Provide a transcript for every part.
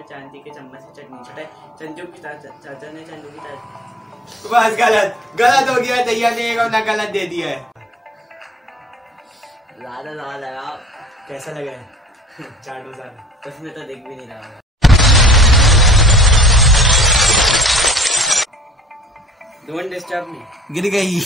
में चांदी के चम्मच से चटनी चटाई चंदू की चाचा चाचा ने चंदू की चाचा बस गलत। गलत हो गया तैयार ने एक अपना गलत दे दिया है। ज़्यादा ज़्यादा लगाओ कैसा लगा है? चाट मसाला उसमें तो दिख भी नहीं रहा डोंट डिस्टर्ब मी गिर गई।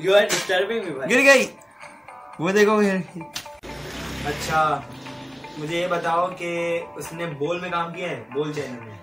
यू आर डिस्टर्बिंग मी भाई। गिर गई। वो देखो अच्छा। मुझे ये बताओ कि उसने बोल में काम किया है? बोल चैनल में।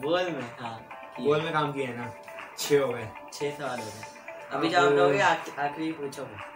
बोल में हाँ बोल में काम किया है ना? छः हो गए। छह सवाल हो गए। अभी जवाब दोगे आख- आखिरी पूछोगे?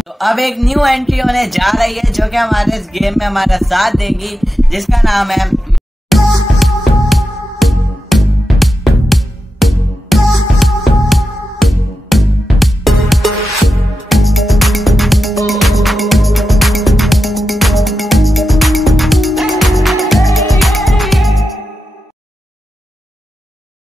तो अब एक न्यू एंट्री होने जा रही है जो कि हमारे इस गेम में हमारा साथ देगी जिसका नाम है